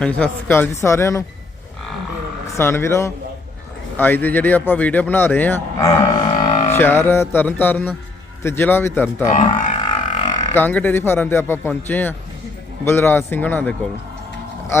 ਹਾਂਜੀ, ਸਤਿ ਸ਼੍ਰੀ ਅਕਾਲ ਜੀ ਸਾਰਿਆਂ ਨੂੰ। ਕਿਸਾਨ ਵੀਰੋ, ਅੱਜ ਦੀ ਜਿਹੜੀ ਆਪਾਂ ਵੀਡੀਓ ਬਣਾ ਰਹੇ ਆ ਸ਼ਹਿਰ ਤਰਨਤਾਰਨ ਤੇ ਜ਼ਿਲ੍ਹਾ ਵੀ ਤਰਨਤਾਰਨ। ਕੰਗ ਡੇਰੀ ਫਾਰਮ ਤੇ ਆਪਾਂ ਪਹੁੰਚੇ ਆ ਬਲਰਾਜ ਸਿੰਘ ਹਣਾ ਦੇ ਕੋਲ।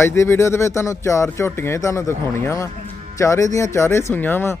ਅੱਜ ਦੀ ਵੀਡੀਓ ਦੇ ਵਿੱਚ ਤੁਹਾਨੂੰ ਚਾਰ ਝੋਟੀਆਂ ਹੀ ਤੁਹਾਨੂੰ ਦਿਖਾਉਣੀਆਂ ਵਾ। ਚਾਰੇ ਦੀਆਂ ਚਾਰੇ ਸੂਈਆਂ ਵਾ।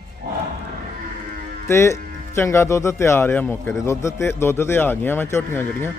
ਤੇ ਚੰਗਾ ਦੁੱਧ ਤਿਆਰ ਆ ਮੌਕੇ ਤੇ। ਦੁੱਧ ਤੇ ਦੁੱਧ ਤੇ ਆ ਗਈਆਂ ਵਾ ਝੋਟੀਆਂ ਜਿਹੜੀਆਂ।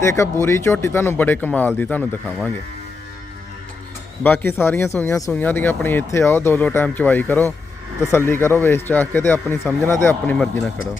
ਤੇ ਇੱਕ ਬੂਰੀ ਝੋਟੀ ਤੁਹਾਨੂੰ ਬੜੇ ਕਮਾਲ ਦੀ ਤੁਹਾਨੂੰ ਦਿਖਾਵਾਂਗੇ। ਬਾਕੀ ਸਾਰੀਆਂ ਸੂਈਆਂ ਸੂਈਆਂ ਦੀਆਂ ਆਪਣੀ ਇੱਥੇ ਆਓ ਦੋ ਦੋ ਟਾਈਮ ਚਵਾਈ ਕਰੋ ਤਸੱਲੀ ਕਰੋ ਵੇਚ ਚਾਹ ਕੇ ਤੇ ਆਪਣੀ ਸਮਝਣਾ ਤੇ ਆਪਣੀ ਮਰਜ਼ੀ ਨਾਲ ਖੜੋ।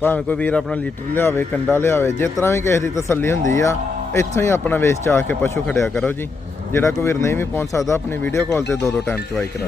ਭਾਵੇਂ ਕੋਈ ਵੀਰ ਆਪਣਾ ਲੀਟਰ ਲਿਆਵੇ ਕੰਡਾ ਲਿਆਵੇ ਜਿਸ ਤਰ੍ਹਾਂ ਵੀ ਕਿਸੇ ਦੀ ਤਸੱਲੀ ਹੁੰਦੀ ਆ ਇੱਥੋਂ ਹੀ ਆਪਣਾ ਵੇਚ ਚਾਹ ਕੇ ਪਸ਼ੂ ਖੜਿਆ ਕਰੋ ਜੀ। ਜਿਹੜਾ ਕੋਈ ਵੀਰ ਨਹੀਂ ਵੀ ਪਹੁੰਚ ਸਕਦਾ ਆਪਣੀ ਵੀਡੀਓ ਕਾਲ ਤੇ ਦੋ ਦੋ ਟਾਈਮ ਚਵਾਈ ਕਰਾ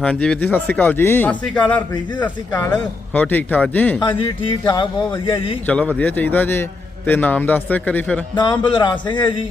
ਹਾਂਜੀ ਵੀਰ ਜੀ ਸਤਿ ਸ਼੍ਰੀ ਅਕਾਲ ਜੀ। ਸਤਿ ਸ਼੍ਰੀ ਅਕਾਲ ਹਰਪ੍ਰੀਤ ਜੀ ਸਤਿ ਸ਼੍ਰੀ ਅਕਾਲ। ਹੋ ਠੀਕ ਠਾਕ ਜੀ? ਹਾਂਜੀ ਠੀਕ ਠਾਕ ਬਹੁਤ ਵਧੀਆ ਜੀ। ਚਲੋ ਵਧੀਆ ਚਾਹੀਦਾ ਜੀ। ਤੇ ਨਾਮ ਦੱਸ ਦਿਓ ਕਰੀ ਫਿਰ। ਨਾਮ ਬਲਰਾਜ ਸਿੰਘ ਹੈ ਜੀ।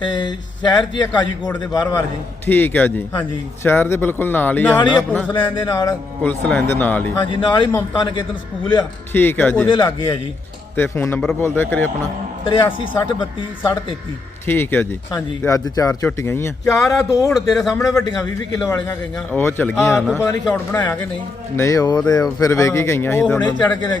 ਤੇ ਸ਼ਹਿਰ ਜੀ ਹੈ ਕਾਜੀਕੋਟ ਦੇ ਬਾਹਰ-ਬਾਹਰ ਜੀ। ਠੀਕ ਹੈ ਜੀ। ਹਾਂਜੀ। ਸ਼ਹਿਰ ਦੇ ਬਿਲਕੁਲ ਨਾਲ ਹੀ ਆ ਨਾਲ ਹੀ ਪੁਲਿਸ ਲਾਈਨ ਦੇ ਨਾਲ। ਪੁਲਿਸ ਲਾਈਨ ਦੇ ਨਾਲ ਹੀ। ਹਾਂਜੀ ਨਾਲ ਹੀ ਮਮਤਾ ਨਿਕੇਤਨ ਸਕੂਲ ਆ। ਠੀਕ ਹੈ ਜੀ। ਉਹਦੇ ਲਾਗੇ ਆ ਜੀ। ਤੇ ਫੋਨ ਨੰਬਰ ਬੋਲ ਦਿਓ ਕਰੀ ਆਪਣਾ? 83 60 32 33 ਠੀਕ ਹੈ ਜੀ। ਹਾਂਜੀ। ਤੇ ਅੱਜ ਚਾਰ ਝੋਟੀਆਂ ਹੀ ਆ। ਚਾਰ ਆ ਦੋ ਹੁਣ ਤੇਰੇ ਸਾਹਮਣੇ ਵੱਡੀਆਂ 20 ਕਿਲੋ ਵਾਲੀਆਂ ਗਈਆਂ। ਉਹ ਚਲ ਗਈਆਂ ਨਾ। ਪਤਾ ਨਹੀਂ ਸ਼ਾਟ ਬਣਾਇਆ ਕਿ ਨਹੀਂ। ਨਹੀਂ ਉਹ ਤੇ ਫਿਰ ਵੇਖ ਹੀ ਗਈਆਂ ਸੀ ਉਹ ਹੁਣੇ ਦੋਨੋਂ ਚੜ ਕੇ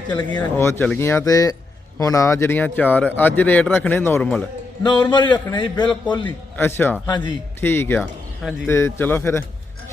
ਚਲ ਗਈਆਂ ਉਹ ਚਲ ਗਈਆਂ ਤੇ ਹੁਣ ਆ ਜਿਹੜੀਆਂ ਚਾਰ ਅੱਜ ਰੇਟ ਰੱਖਣੇ ਨਾਰਮਲ ਨਾਰਮਲ ਹੀ ਰੱਖਣੇ ਜੀ ਬਿਲਕੁਲ ਹੀ। ਅੱਛਾ। ਹਾਂਜੀ। ਠੀਕ ਆ। ਹਾਂਜੀ। ਤੇ ਚਲੋ ਫਿਰ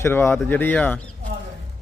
ਸ਼ੁਰੂਆਤ ਜਿਹੜੀ ਆ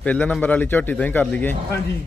ਪਹਿਲੇ ਨੰਬਰ ਵਾਲੀ ਝੋਟੀ ਤੋਂ ਹੀ ਕਰ ਲਈਏ। ਹਾਂਜੀ।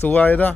ਸੂਆ ਇਹਦਾ?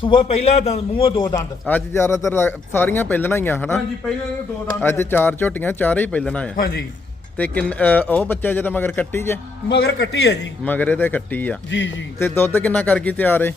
ਸੂਬਾ ਪਹਿਲਾ ਦੰਦ ਮੂੰਹੋਂ ਦੋ ਦੰਦ। ਅੱਜ ਜ਼ਿਆਦਾਤਰ ਸਾਰੀਆਂ ਪਹਿਲਣਾ ਹੀ ਆ ਹਨਾ? ਹਾਂਜੀ ਪਹਿਲਾਂ ਦੋ ਦੰਦ ਅੱਜ ਚਾਰ ਝੋਟੀਆਂ ਚਾਰੇ ਹੀ ਪਹਿਲਣਾ ਆ। ਹਾਂਜੀ। ਤੇ ਕਿੰਨ ਅ, ਉਹ ਬੱਚਾ ਜਿਹਦਾ ਮਗਰ ਕੱਟੀ ਜੇ? ਮਗਰ ਕੱਟੀ ਹੈ ਜੀ। ਮਗਰ ਇਹਦੇ ਕੱਟੀ ਆ। ਜੀ ਜੀ। ਤੇ ਦੁੱਧ ਕਿੰਨਾ ਕਰ ਗਈ ਤਿਆਰ ਏ?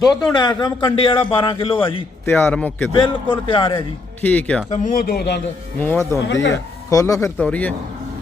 ਦੁੱਧ ਹੁਣ ਇਸ ਟਾਈਮ ਕੰਡੇ ਵਾਲਾ 12 ਕਿਲੋ ਆ ਜੀ। ਤਿਆਰ ਮੌਕੇ ਤੇ। ਬਿਲਕੁਲ ਤਿਆਰ ਹੈ ਜੀ। ਠੀਕ ਆ। ਤੇ ਮੂੰਹੋਂ ਦੋ ਦੰਦ। ਮੂੰਹਾਂ ਦੋਂਦੀ ਆ। ਖੋਲੋ ਫਿਰ ਤੋਰੀਏ।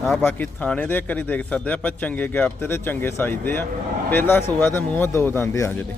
ਆ ਬਾਕੀ ਥਾਣੇ ਦੇ ਕਰੀ ਦੇਖ ਸਕਦੇ ਆ, ਆਪਾਂ ਚੰਗੇ ਗੈਪ ਤੇ ਤੇ ਚੰਗੇ ਸਾਈਜ਼ ਦੇ ਆ। ਪਹਿਲਾ ਸੂਆ ਤੇ ਮੂੰਹੋਂ ਦੋ ਦੰਦ ਆ ਜਿਹੜੇ।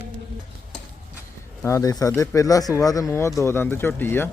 ਆ ਦੇਖ ਸਕਦੇ ਪਹਿਲਾ ਸੂਆ ਤੇ ਮੂੰਹੋਂ ਦੋ ਦੰਦ ਝੋਟੀ ਆ।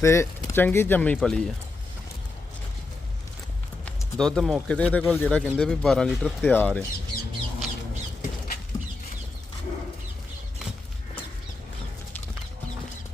ਤੇ ਚੰਗੀ ਜੰਮੀ ਪਲੀ ਆ। ਦੁੱਧ ਮੌਕੇ ਤੇ ਇਹਦੇ ਕੋਲ ਜਿਹੜਾ ਕਹਿੰਦੇ ਵੀ 12 ਲੀਟਰ ਤਿਆਰ ਹੈ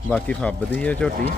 ਬਾਕੀ ਫੱਬਦੀ ਹੈ ਝੋਟੀ।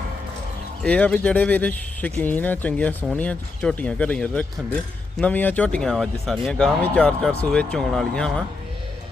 ਇਹ ਆ ਵੀ ਜਿਹੜੇ ਵੀਰ ਸ਼ਕੀਨ ਆ ਚੰਗੀਆਂ ਸੋਹਣੀਆਂ ਝੋਟੀਆਂ ਘਰੇ ਰੱਖਣ ਦੇ। ਨਵੀਆਂ ਝੋਟੀਆਂ ਅੱਜ ਸਾਰੀਆਂ ਗਾਂ ਵੀ 4-4 ਸੂਏ ਚੋਣ ਵਾਲੀਆਂ ਵਾ।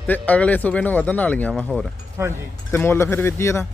ਤੇ ਅਗਲੇ ਸੂਬੇ ਨੂੰ ਵਧਣ ਵਾਲੀਆਂ ਵਾ ਹੋਰ। ਹਾਂਜੀ। ਤੇ ਮੁੱਲ ਫਿਰ ਜੀ ਇਹਦਾ?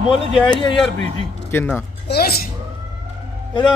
ਮੁੱਲ ਜਾਇਜ਼ ਹੈ ਯਾਰ ਵੀ ਜੀ। ਕਿੰਨਾ? ਇਹਦਾ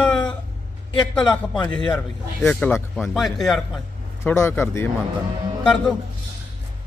1 ਲੱਖ 5000 ਰੁਪਏ। 1 ਲੱਖ 5 5005 ਥੋੜਾ ਕਰ ਦਈਏ ਮੰਨਦਾ ਕਰ ਦੋ।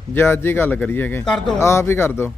ਜੇ ਅੱਜ ਹੀ ਗੱਲ ਕਰੀਏਗੇ ਕਰ ਦਿਓ। ਆਪ ਹੀ ਕਰ ਦੋ।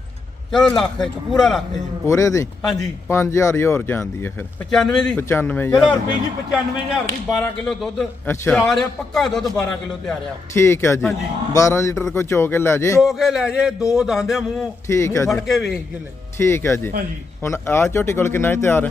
ਚਲੋ ਲੱਖ ਇੱਕ ਪੂਰਾ ਲੱਖ ਹੈ ਜੀ। ਪੂਰੇ ਦੀ? ਹਾਂਜੀ। 5000 ਹੀ ਹੋਰ ਜਾਂਦੀ ਹੈ ਫਿਰ। 95 ਦੀ? 95000 ਚਲੋ ਰੁਪਏ ਜੀ 95000 ਦੀ 12 ਕਿਲੋ ਦੁੱਧ। ਤਿਆਰ ਆ ਪੱਕਾ ਦੁੱਧ 12 ਕਿਲੋ ਤਿਆਰ ਆ। ਠੀਕ ਹੈ ਜੀ। ਹਾਂਜੀ। 12 ਲੀਟਰ ਕੋਈ ਚੋ ਕੇ ਲੈ ਜੇ। ਚੋ ਕੇ ਲੈ ਜੇ ਦੋ ਦੰਦਿਆਂ ਮੂੰਹ ਠੀਕ ਹੈ ਮੂੰਹ ਫੜ ਜੀ। ਕੇ ਵੇਖ ਕੇ ਲੈ ਠੀਕ ਹੈ ਜੀ। ਹਾਂਜੀ। ਹੁਣ ਆ ਝੋਟੀ ਕੋਲ ਕਿੰਨਾ ਹੈ ਤਿਆਰ?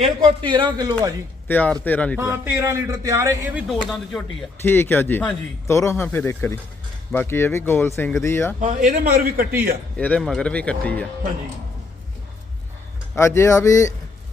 ਇਹ ਕੋ 13 ਕਿਲੋ ਆ ਜੀ। ਤਿਆਰ 13 ਹਾਂ ਲੀਟਰ 13 ਲੀਟਰ ਤਿਆਰ ਹੈ ਇਹ ਵੀ ਦੋ ਦੰਦ ਝੋਟੀ ਆ। ਠੀਕ ਹੈ ਜੀ। ਹਾਂਜੀ। ਤੋਰੋ ਹਾਂ ਫਿਰ ਇੱਕ ਵਾਰੀ। ਬਾਕੀ ਇਹ ਵੀ ਗੋਲ ਸਿੰਘ ਦੀ ਆ। ਹਾਂ ਇਹਦੇ ਮਗਰ ਵੀ ਕੱਟੀ ਆ। ਇਹਦੇ ਮਗਰ ਵੀ ਕੱਟੀ ਆ। ਹਾਂਜੀ। ਅੱਜ ਇਹ ਆ ਵੀ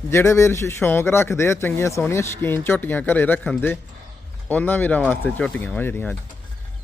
ਜਿਹੜੇ ਵੀਰ ਸ਼ੌਂਕ ਰੱਖਦੇ ਆ ਚੰਗੀਆਂ ਸੋਹਣੀਆਂ ਸ਼ਕੀਨ ਝੋਟੀਆਂ ਘਰੇ ਰੱਖਣ ਦੇ ਉਹਨਾਂ ਵੀਰਾਂ ਵਾਸਤੇ ਝੋਟੀਆਂ ਵਾ ਜਿਹੜੀਆਂ ਅੱਜ।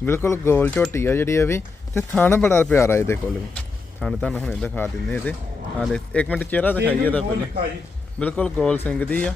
ਬਿਲਕੁਲ ਗੋਲ ਝੋਟੀ ਆ ਜਿਹੜੀ ਇਹ ਵੀ ਤੇ ਥਣ ਬੜਾ ਪਿਆਰਾ ਇਹਦੇ ਕੋਲ ਵੀ। ਥਣ ਤੁਹਾਨੂੰ ਹੁਣੇ ਦਿਖਾ ਦਿੰਦੇ ਇਹਦੇ। ਹਾਂ ਦੇ ਇੱਕ ਮਿੰਟ ਚਿਹਰਾ ਦਿਖਾਈਏ ਇਹਦਾ ਪਹਿਲਾਂ। ਬਿਲਕੁਲ ਗੋਲ ਸਿੰਘ ਦੀ ਆ।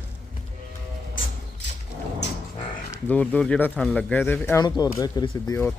ਦੂਰ ਦੂਰ ਜਿਹੜਾ ਥਣ ਲੱਗਾ ਇਹਦੇ ਵੀ ਐਨੂੰ ਤੋੜ ਦੇ ਕਰੀ ਸਿੱਧੀ ਉਹ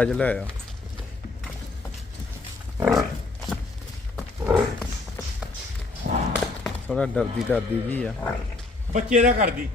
ਅੱਜ ਲੈ ਆ। ਥੋੜਾ ਡਰਦੀ ਡਰਦੀ ਜੀ ਆ। ਬੱਚੇ ਦਾ ਕਰਦੀ।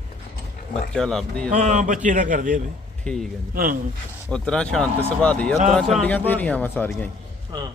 ਬੱਚਾ ਲੱਭਦੀ ਆ। ਹਾਂ ਬੱਚੇ ਦਾ ਕਰਦੇ ਆ ਵੀ। ਠੀਕ ਹੈ ਜੀ। ਹਾਂ। ਉਤਰਾ ਸ਼ਾਂਤ ਸੁਭਾਅ ਦੀ ਆ ਉਤਰਾ ਦੀ। ਧੀਰੀਆਂ ਵਾ ਸਾਰੀਆਂ ਹੀ। ਹਾਂ।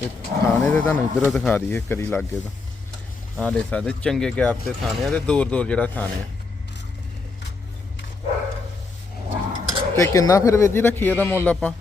ਤੇ ਥਾਣੇ ਤੇ ਤੁਹਾਨੂੰ ਇਧਰੋਂ ਦਿਖਾ ਦਈਏ ਕਰੀ ਲੱਗੇ ਤਾਂ। ਆਹ ਦੇਖ ਸਕਦੇ ਚੰਗੇ ਗੈਪ ਤੇ ਥਾਣੇ ਆ ਤੇ ਦੂਰ ਦੂਰ ਜਿਹੜਾ ਥਾਣੇ ਆ। ਤੇ ਕਿੰਨਾ ਫਿਰ ਵੀਰ ਜੀ ਰੱਖੀ ਇਹਦਾ ਮੁੱਲ ਆਪਾਂ?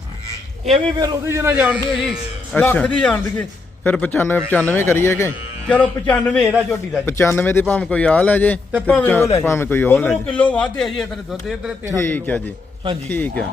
ਇਹ ਵੀ ਫਿਰ ਉਹਦੀ ਜਨਾ ਜਾਣਦੇ ਹੋ ਜੀ ਲੱਖ। ਦੀ ਜਾਣਦੀਏ ਫਿਰ 95 95 ਕਰੀਏ ਕਿ? ਚਲੋ 95 ਇਹਦਾ ਝੋਟੀ ਦਾ ਜੀ। 95 ਦੀ ਭਾਵੇਂ ਕੋਈ ਆ ਲੈ ਜੇ ਤੇ ਭਾਵੇਂ ਉਹ ਲੈ ਜੀ। ਭਾਵੇਂ ਕੋਈ ਉਹ ਲੈ ਜੇ। ਕਿਲੋ ਵੱਧ ਹੈ ਜੀ ਇਧਰ ਦੁੱਧ ਇਧਰ 13 ਠੀਕ ਹੈ ਜੀ। ਹਾਂਜੀ। ਠੀਕ ਹੈ।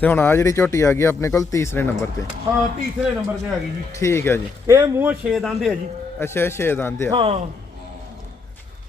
ਤੇ ਹੁਣ ਆ ਜਿਹੜੀ ਝੋਟੀ ਆ ਗਈ ਆਪਣੇ ਕੋਲ ਤੀਸਰੇ ਨੰਬਰ ਤੇ। ਹਾਂ ਤੀਸਰੇ ਨੰਬਰ ਤੇ ਆ ਗਈ ਜੀ। ਠੀਕ ਹੈ ਜੀ। ਇਹ ਮੂੰਹ ਛੇ ਦੰਦ ਹੈ ਜੀ। ਅੱਛਾ ਛੇ ਦੰਦ ਆ। ਹਾਂ।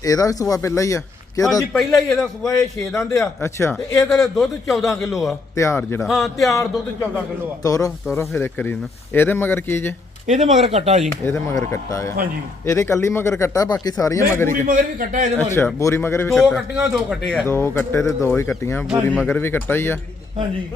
ਇਹਦਾ ਵੀ ਸੂਆ ਪਹਿਲਾਂ ਹੀ ਆ? ਕਿ ਇਹਦਾ ਹਾਂਜੀ ਪਹਿਲਾਂ ਹੀ ਇਹਦਾ ਸੂਆ ਇਹ 6 ਦੰਦ ਆ। ਅੱਛਾ। ਤੇ ਇਹਦੇ ਲਈ ਦੁੱਧ 14 ਕਿਲੋ ਆ। ਤਿਆਰ ਜਿਹੜਾ। ਹਾਂ ਤਿਆਰ ਦੁੱਧ 14 ਕਿਲੋ ਆ। ਤੋਰੋ ਤੋਰੋ ਫਿਰ ਇੱਕ ਵਾਰੀ ਨੂੰ ਇਹਦੇ ਮਗਰ ਕੀ ਜੇ? ਇਹਦੇ ਮਗਰ ਕੱਟਾ ਜੀ। ਇਹਦੇ ਮਗਰ ਕੱਟਾ ਆ। ਹਾਂਜੀ। ਇਹਦੇ ਕੱਲੀ ਮਗਰ ਕੱਟਾ ਬਾਕੀ ਸਾਰੀਆਂ ਮਗਰ ਹੀ ਮਗਰ ਵੀ ਕੱਟਾ ਇਹਦੇ ਮਗਰ ਅੱਛਾ। ਬੋਰੀ ਮਗਰ ਵੀ ਦੋ ਕੱਟਾ। ਕੱਟੀਆਂ ਦੋ ਕੱਟੇ ਆ। ਦੋ ਕੱਟੇ ਤੇ ਦੋ ਹੀ ਕੱਟੀਆਂ ਬੋਰੀ। ਮਗਰ ਵੀ ਕੱਟਾ ਹੀ ਆ। ਹਾਂਜੀ।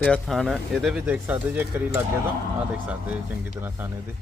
ਤੇ ਆ ਥਾਨ ਇਹਦੇ ਵੀ ਦੇਖ ਸਕਦੇ ਜੇ ਇੱਕ ਵਾਰੀ ਲੱਗੇ ਤਾਂ ਆ ਦੇਖ ਸਕਦੇ ਜੇ ਚੰਗੀ ਤਰ੍ਹਾਂ ਥਾਨ ਇਹਦੇ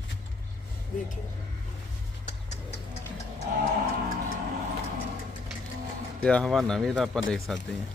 ਤੇ ਆ ਹਵਾਨਾ ਵੀ ਇਹਦਾ ਆਪਾਂ ਦੇਖ ਸਕਦੇ ਹਾਂ।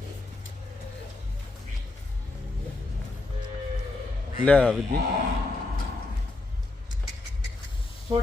ਲੈ ਆ ਵੀਰ ਜੀ।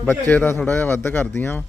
ਬੱਚੇ ਦਾ ਥੋੜਾ ਜਿਹਾ ਵੱਧ ਕਰਦੀਆਂ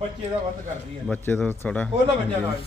ਬੱਚੇ ਦਾ ਵੱਧ ਕਰਦੀ ਆ। ਬੱਚੇ ਤੋਂ ਥੋੜਾ ਉਹਦਾ ਬੱਚਾ ਨਾਲ।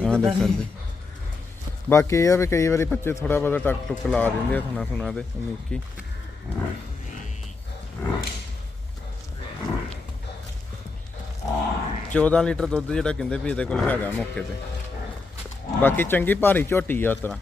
ਹਾਂ ਦੇਖ ਸਕਦੇ ਬਾਕੀ ਇਹ ਆ ਵੀ ਕਈ ਵਾਰੀ ਬੱਚੇ ਥੋੜਾ ਬਹੁਤਾ ਟੱਕ ਟੁੱਕ ਲਾ ਦਿੰਦੇ ਆ ਥਣਾ ਥੁਣਾ ਦੇ ਮਿੱਕੀ ਚੌਦਾਂ ਲੀਟਰ ਦੁੱਧ ਜਿਹੜਾ ਕਹਿੰਦੇ ਵੀ ਇਹਦੇ ਕੋਲ ਹੈਗਾ ਮੌਕੇ ਤੇ। ਬਾਕੀ ਚੰਗੀ ਭਾਰੀ ਝੋਟੀ ਆ ਉਤਰਾ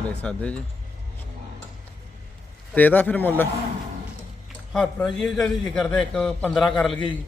ਆ ਦੇ ਸਕਦੇ ਜੀ। ਤੇ ਇਹਦਾ ਫਿਰ ਮੁੱਲ? ਹਰਪ੍ਰੀਤ ਜੀ ਇਹਦਾ ਜੀ ਕਰਦਾ ਇੱਕ 15 ਕਰ ਲਈਏ ਜੀ।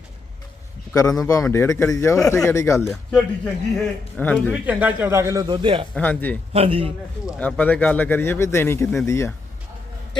ਕਰਨ ਨੂੰ ਭਾਵੇਂ ਡੇਢ ਕਰੀ ਜਾਓ ਉੱਤੇ ਕਿਹੜੀ ਗੱਲ ਆ? ਝੋਟੀ ਚੰਗੀ ਹੈ। ਦੁੱਧ। ਵੀ ਚੰਗਾ 14 ਕਿਲੋ ਦੁੱਧ ਆ। ਹਾਂਜੀ। ਹਾਂਜੀ। ਆਪਾਂ ਤੇ ਗੱਲ ਕਰੀਏ ਵੀ ਦੇਣੀ ਕਿੰਨੇ ਦੀ ਆ?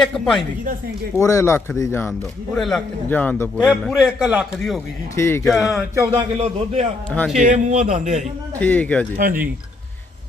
ਇੱਕ ਪੰਜ ਦੀ। ਪੂਰੇ ਲੱਖ ਦੀ ਜਾਣ ਦੋ। ਪੂਰੇ ਲੱਖ ਦੀ। ਜਾਣ ਦੋ ਪੂਰੇ ਇਹ ਲੱਖ। ਪੂਰੇ 1 ਲੱਖ ਦੀ ਹੋ ਗਈ ਜੀ। ਠੀਕ ਹੈ ਹਾਂ, 14 ਕਿਲੋ ਦੁੱਧ ਆ। ਹਾਂਜੀ। 6 ਮੂੰਹਾਂ ਦੰਦ ਆ ਜੀ। ਠੀਕ ਹੈ ਜੀ। ਹਾਂਜੀ।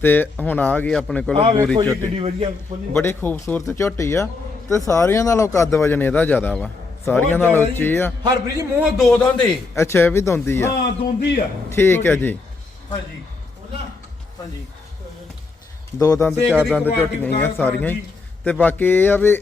ਤੇ ਹੁਣ ਆ ਗਈ ਆਪਣੇ ਕੋਲ ਪੂਰੀ ਝੋਟੀ। ਬੜੀ ਖੂਬਸੂਰਤ ਝੋਟੀ ਆ ਤੇ ਸਾਰਿਆਂ ਨਾਲੋਂ ਕੱਦ ਵਜਨ ਇਹਦਾ ਜ਼ਿਆਦਾ ਵਾ। ਸਾਰੀਆਂ ਨਾਲੋਂ ਉੱਚੀ ਆ। ਹਰਪ੍ਰੀਤ ਜੀ ਮੂੰਹ ਦੋ ਦੰਦ ਅੱਛਾ ਇਹ ਵੀ ਦੋਂਦੀ ਆ। ਹਾਂ ਦੋਂਦੀ ਆ। ਠੀਕ ਹੈ ਜੀ। ਹਾਂਜੀ। ਹਾਂਜੀ। ਦੋ ਦੰਦ ਚਾਰ ਦੰਦ ਝੋਟੀਆਂ ਆ ਸਾਰੀਆਂ ਹੀ। ਤੇ ਬਾਕੀ ਇਹ ਆ ਵੀ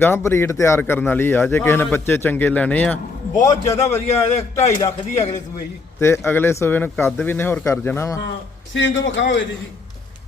ਗਾਂ ਬਰੀਡ ਤਿਆਰ ਕਰਨ ਵਾਲੀ ਆ ਜੇ ਕਿਸੇ ਨੇ ਬੱਚੇ ਚੰਗੇ ਲੈਣੇ ਆ। ਬਹੁਤ ਜ਼ਿਆਦਾ ਵਧੀਆ ਇਹਦੇ 2.5 ਲੱਖ ਦੀ ਅਗਲੇ ਜੀ। ਤੇ ਅਗਲੇ ਸੂਬੇ ਨੂੰ ਕੱਦ ਵੀ ਨੇ ਹੋਰ ਕਰ ਜਾਣਾ ਵਾ। ਹਾਂ ਸਿੰਘ ਵਿਖਾ ਹੋਵੇ ਜੀ।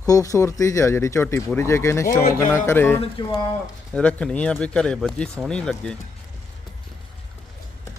ਖੂਬਸੂਰਤੀ ਆ ਜਿਹੜੀ ਝੋਟੀ ਪੂਰੀ ਜੇ ਕਿਸੇ ਨੇ ਸ਼ੌਂਕ ਨਾ ਜ਼ਿਆਦਾ ਘਰੇ ਰੱਖਣੀ ਆ ਵੀ ਘਰੇ ਵੱਜੀ ਸੋਹਣੀ ਲੱਗੇ।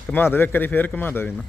ਘੁਮਾ ਦੇਵੇ ਕਰੀ ਫੇਰ ਘੁਮਾ ਦੇਵੇ ਨਾ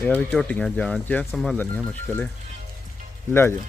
ਇਹ ਆ ਵੀ ਝੋਟੀਆਂ ਜਾਂਚ ਆ ਸੰਭਾਲਣੀਆਂ ਮੁਸ਼ਕਲ ਹੈ ਲੈ ਜਾ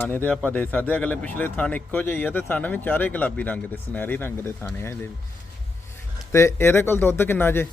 ਥਾਣੇ ਦੇ ਆਪਾਂ ਦੇ ਸਕਦੇ ਅਗਲੇ ਪਿਛਲੇ ਥਾਣੇ ਇੱਕੋ ਜਿਹੇ ਆ ਤੇ ਥਾਣੇ ਵੀ ਚਾਰੇ ਗੁਲਾਬੀ ਰੰਗ ਦੇ ਸੁਨਹਿਰੀ ਰੰਗ ਦੇ ਥਾਣੇ ਆ ਇਹਦੇ ਵੀ। ਤੇ ਇਹਦੇ ਕੋਲ ਦੁੱਧ ਕਿੰਨਾ ਜੇ?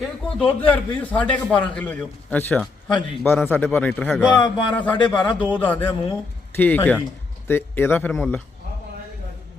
ਇਹ ਕੋ 2000 ਰੁਪਏ ਸਾਢੇ ਕੁ 12 ਕਿਲੋ ਜੋ। ਅੱਛਾ। ਹਾਂਜੀ। 12 12.5 ਲੀਟਰ ਹੈਗਾ। 12 12.5 ਦੋ ਦੰਦ ਆ ਮੂੰਹ। ਠੀਕ ਆ। ਤੇ ਇਹਦਾ ਫਿਰ ਮੁੱਲ?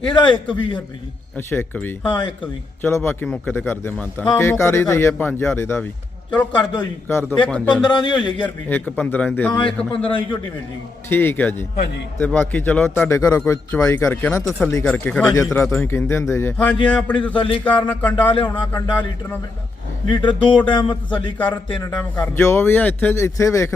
ਇਹਦਾ 1 20 ਰੁਪਏ ਜੀ। ਅੱਛਾ ਇੱਕ ਵੀ ਹਾਂ 1 20 ਚਲੋ ਬਾਕੀ ਮੌਕੇ ਤੇ ਕਰਦੇ ਮਾਨਤਾ ਕਿ ਕਾਰੀ ਤੇ ਦੀ ਹੈ 5000 ਇਹਦਾ ਵੀ। ਚਲੋ ਕਰ ਦਿਓ ਜੀ। ਕਰ ਦਿਓ ਇੱਕ ਪੰਜ 15 ਦੀ ਹੋ ਜਾਏਗੀ ਰੁਪਏ ਇੱਕ 15 ਦੀ ਦੇ ਹਾਂ ਇੱਕ ਹਨਾ? 15 ਦੀ ਝੋਟੀ ਮਿਲ ਜੇਗੀ। ਠੀਕ ਹੈ ਜੀ। ਹਾਂਜੀ। ਤੇ ਬਾਕੀ ਚਲੋ ਤੁਹਾਡੇ ਘਰੋਂ ਕੋਈ ਚਵਾਈ ਕਰਕੇ ਨਾ ਤਸੱਲੀ ਕਰਕੇ ਖੜੇ। ਜਿਸ ਤਰ੍ਹਾਂ ਤੁਸੀਂ ਕਹਿੰਦੇ ਹੁੰਦੇ ਜੇ। ਹਾਂਜੀ ਆਪਣੀ ਤਸੱਲੀ ਕਾਰਨ ਕੰਡਾ ਲਿਆਉਣਾ ਕੰਡਾ ਲੀਟਰ ਨਾਲ ਮਿਲਣਾ। ਲੀਟਰ ਦੋ ਟਾਈਮ ਤਸੱਲੀ ਕਰਨ ਤਿੰਨ ਟਾਈਮ ਕਰਨ। ਜੋ ਵੀ ਆ ਇੱਥੇ ਇੱਥੇ ਵੇਖ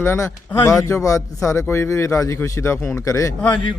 ਲੈਣਾ। ਬਾਅਦ ਚੋਂ ਬਾਅਦ ਸਾਰੇ ਕੋਈ ਵੀ ਰਾਜੀ ਖੁਸ਼ੀ ਦਾ ਫੋਨ ਕਰੇ। ਹਾਂਜੀ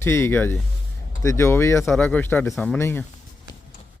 ਠੀਕ ਹੈ ਜੀ। ਤੇ ਜੋ ਵੀ ਆ ਸਾਰਾ ਕੁਝ ਤੁਹਾਡੇ ਸਾਹਮਣੇ ਹੀ ਆ।